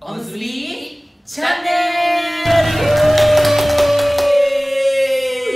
おむすびチャンネル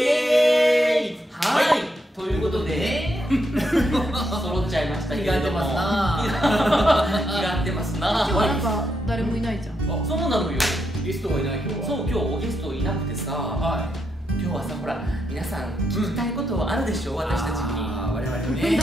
イエーイはい。ということで。揃っちゃいましたけれども。気が合ってますな。気が合ってますな。今日はなんはか誰もいないじゃん。いそうなのよ。ゲストがいない今日は。そう今日ゲストいなくてさ。は今日はさほら皆さん聞きたいことあるでしょ、い私たちに。あー我々もないねない。いや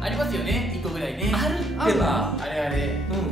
ありますよね。一個ぐらいね。あるってば。あれあれ。うん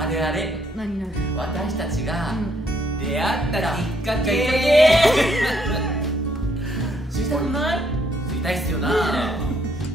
あれあれ。何何？私たちがうん。出会ったきっかけ。け。知りたくない？知りたいっすよな。ね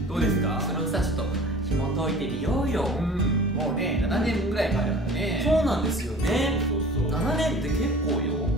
どうですか？それをさちょっと紐解いてみようよ、うん。もうね7年ぐらい前だからね。そうなんですよね。そうそうそう。7年って結構よ。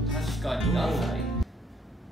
確かに何歳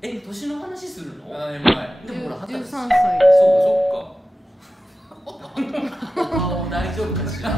え年の話するの？7年前。でもほら二十十三歳。歳。そっか。お顔大丈夫かしらい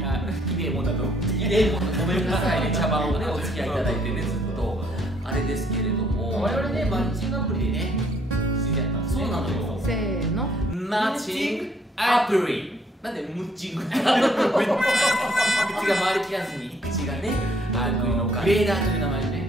や綺麗もんだと綺麗もごめんなさいね茶番をねお付き合いいただいてねずっとあれですけれども我々ねマッチングアプリでね。知り合ったんですねそうなのよ。せーの。マッチングアプリ。なんでムッチング。口が回りきらずに口がねあのグレーダーという名前でね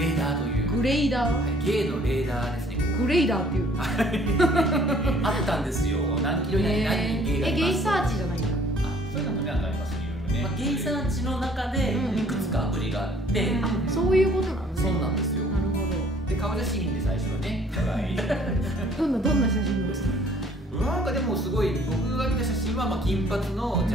レーダーという。グレイダー？はいゲイのレーダーですね。グレイダーっていう。あったんですよ、何キロ以内に何人ゲイがえいます。ゲイサーチじゃないんだ。あそういうのもねありますねいろいろねまあ、ゲイサーチの中でうんいくつかアプリがあって、うんあそういうことなのね。そうなんですよ。なるほで顔写真で最初はねお互いど。どんなどんな写真載せたなんかでもすごい僕が見た写真はまあ金髪のジ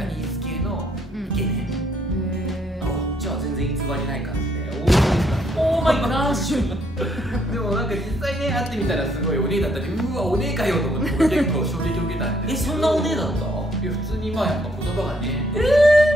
ャニーズ系のうんイケメン。へあじゃあ全然偽りない感じかオーマイガーシュでもなんか実際ね会ってみたらすごいお姉だったりうわお姉かよと思って僕結構衝撃を受けたんで。えそんなお姉だった？いや普通にまあやっぱ言葉がね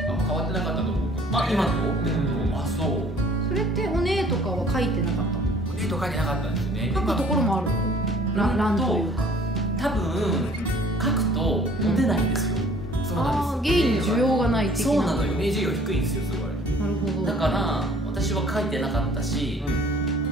あんま変わってなかったと思う。あ今と、うん。あそう。それってお姉とかは書いてなかったお姉と書いてなかったんですよね。書くところもある？のラランというか。多分書くとモテないんですよ、そうなんですゲイに需要がない的な。そうなのよ。イメージが低いんですよすごい。なるほど。だから私は書いてなかったし、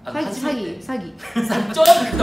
あの詐欺詐初めて。欺詐欺。さちょっと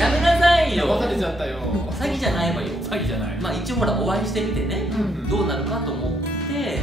やめなさいよ。騙されちゃったよ詐欺じゃないわよ。詐欺じゃない。まあ一応ほらお会いしてみてね、うん。どうなるかと思って、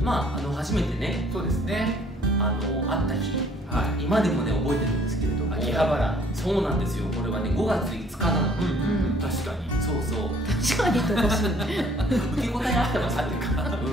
まああの初めてねそうですね。あの会った日。はい。今でもね覚えてるんですけれども。秋葉原そうなんですよ。これはね5月5日なの、うんうん確かに。そうそう。確かにっておかしい受け答えあってますあってか う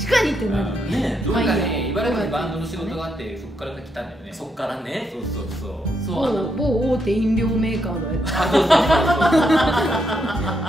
確かにって何んね。どうかねや茨城にバンドの仕事があってそこから来たんだよね。そっからね。そうそうそう。某そう某大手飲料メーカーの あそうそ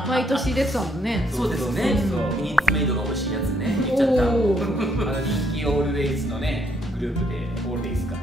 う毎年出てたもんね。そうですね。そうそうそうミニッツメイドが美味しいやつね。言っちゃった。人気オールデイズのねグループでオールデイズか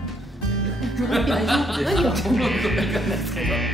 大丈夫です何言ってんのね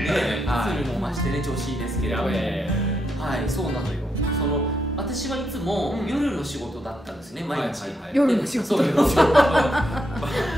えはい。いつにも増してね調子いいですけれどはいそうなのよ。その私はいつもうん。夜の仕事だったんですね毎日、夜の仕事。そう 夜の仕事。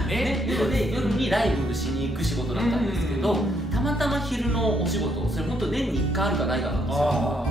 ね。ね夜で夜にライブしに行く仕事だったんですけど、うん。たまたま昼のお仕事それ本当年に1回あるかないかなんですよ。あ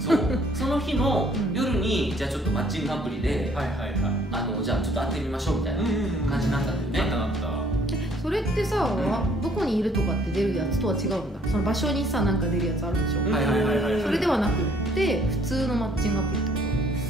そう。その日のうん。夜にじゃあちょっとマッチングアプリで、あのじゃあちょっと会ってみましょうみたいな感じになったんだよね、なったなったそれってさ、うどこにいるとかって出るやつとは違うんだ。その場所にさなんか出るやつあるでしょ、はいはいはいはいそれではなくって普通のマッチングアプリってこ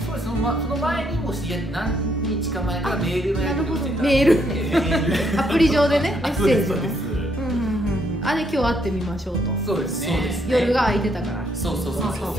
そうです。その,、ま、その前にも知り合って何日か前からメールのやり取してた。メール。とアプリ上でね メッセージをそうですうんうんうんうん。あで今日会ってみましょうと。そうですね。ね夜が空いてたから。そうそうそうそ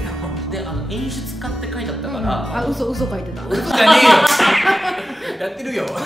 う。であの演出家って書いてあったかうん。ら、あ嘘嘘書いてた。嘘じゃねえよ。やってるよ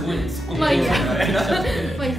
すごいねそこまあいいやまあいい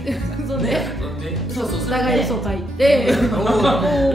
そんでそんでそうそうそれ長いで嘘書いてお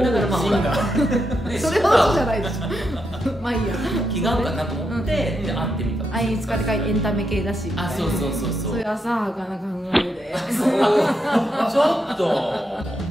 だからまあほらねそれは嘘じゃないでしょまあいいや気が合うかなと思って、で会ってみたあいつかって書いてエンタメ系だしあそうそうそうそうそういう浅はかな考えでちょっと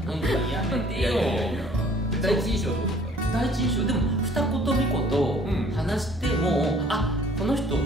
本当にやめてよ第一印象どうですか第一印象でも二言三言話しても、あこの人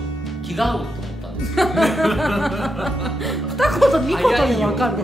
気が合うとですよ二言三言でわかる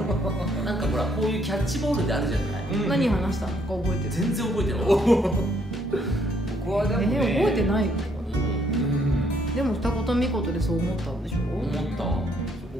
なんかほらこういうキャッチボールであるじゃない、うん。何話した？のか覚えてる？全然覚えてない、僕はでもえね覚えてないの？うん。うんでも二言三言でそう思ったんでしょ？思った？そ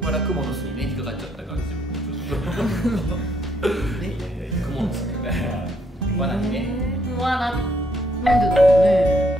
こからクモの巣にね引っかかっちゃった感じで僕ちょっと。え いやいやいやクモの巣 罠にね。わななんでだろうね。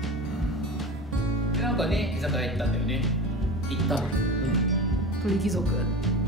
なんかね居酒屋行ったんだよね行ったの鳥貴族。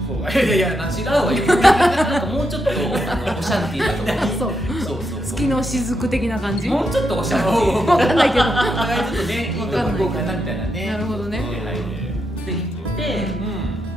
そう。いやいやいやな違うわよ。なんかもうちょっとあのオシャンティーだと思う そう。そうそうそう。月の雫的な感じ？もうちょっとオシャンティー。わかんないけど。お互いちょっとねいいとこ行こうかなみたいなね。なるほどね。はいはいで行って、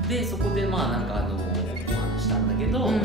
うでそこでまあなんかあのお話したんだけど、うん。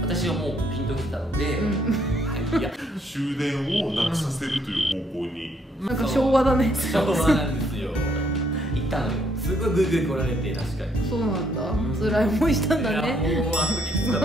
私はもうピンときてたので、うん。んいや。終電をなくさせるという方向に。なんか昭和だね。そうなんですよ。行ったのよグイグイ来られて確かに。そうなんだ。辛い思いしたんだね。いやもうあの時きつかっ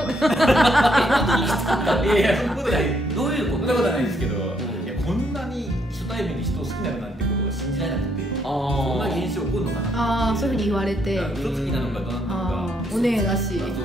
た。いやいやそんなことないどういうこと？そんなことはないですけど、ん。いやこんなに初対面に人を好きになるなんてことが信じられなくてあそんなー現象起こるのかなああそういうふうに言われて。嘘つきなのかどうなのあかーお姉だし。そうそう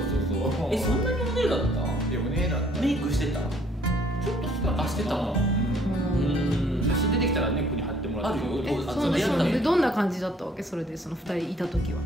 そう。えそんなにお姉だった？いやお姉だった。メイクしてた？ちょっとしてたあしてたうんたらねここに貼ってもらってあどんな感じだったわけ？それでその二人いた時は。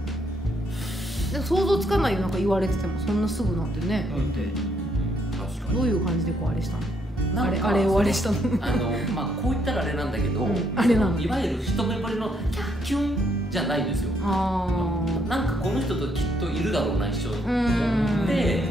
想像つかないよなんか言われててもそんなすぐなんてね。うん。確かどういう感じでこうあれしたの？あれあれをあれしたの？あのまあこう言ったらあれなんだけど、うん。あれなのいわゆる一目惚れのキャーキュンじゃないんですよ。あなんかこの人ときっといるだろうな一緒ーうーん。で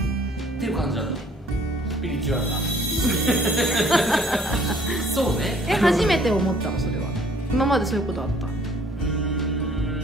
うんっていう感じだったピリチュアルな。そうね。え初めて思ったのそれは。今までそういうことあった？う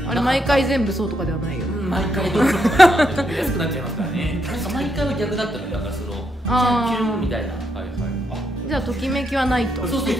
ーん。あれ毎回全部そうとかではないようん毎回どうかなって思って安くなっちゃいますからね。なんか毎回は逆だったのよだからそのキあー。ャーキュンみたいな。はいはい。あ。じゃあときめきはないと。そうそう。ちょっ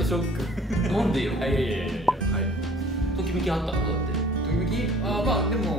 とショック。なんでよ。はいいやいやいやいや。はい。ときめきあったの？だって。ときめき？あまあでも造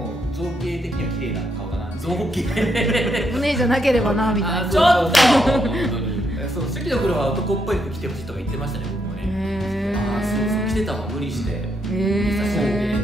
形的には綺麗な顔だな。造形。お姉じゃなければなみたいな。あちょっと。そう本当にそう初期の頃は男っぽい服着てほしいとか言ってましたね僕もねへああそう。そう。来てたたわ無理してへそう。え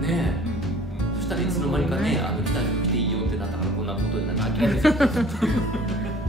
ねえそしたらいつの間にかねあの来た服着ていいよってなったからこんなことになって諦めそう。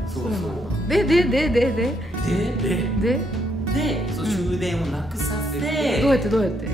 そう。でででででででででそう。う。ん終電をなくさせどう。やってどう。やってう。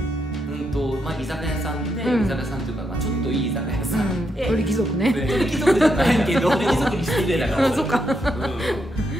んとまあ居酒屋さんで、う。ん居酒屋さんという。か、まあ、ちょっといい居酒屋さんうん。で、鳥貴族ね。鳥貴族じゃないけど。鳥貴族に失礼だから。あそっか。うん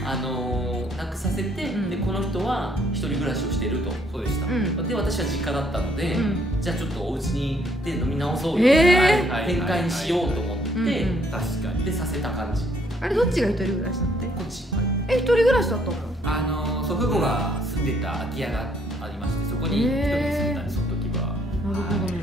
あのー、なくさせて、うん。でこの人は一人暮らしをしていると。そうでしたうん。で私は実家だったので、うん。じゃあちょっとお家に行って飲み直そうよ、えー。展開にしようと思って、確かに。でさせた感じ。あれどっちが一人暮らしだってこっち。え一人暮らしだったの？あの祖父母が住んでた空き家がありましてそこに一人で住んでたんでその時は。なるほどなるほど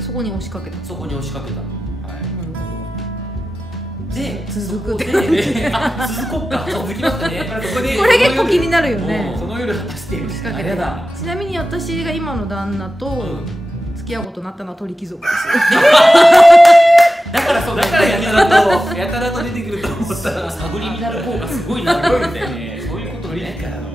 でそこに押しかけた。そこに押しかけたの。はい。なるほで続くであ続こっか。続きましたね。そこれ結構気になるよもねうその夜果たして仕掛けだ。ちなみに私が今の旦那とうん。付き合うことになったのは鳥貴族です。だからそうだからやたらとやたらと出てくると思ったら。サブリミナル効果すごいな。すごいですね。そういうことね。からの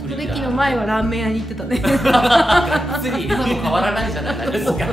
それの前はラーメン屋に行ってたね。次今と変わらないじゃない。ですか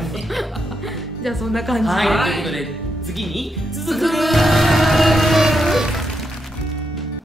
じゃあそんな感じで。はい。ということで次に続く。続く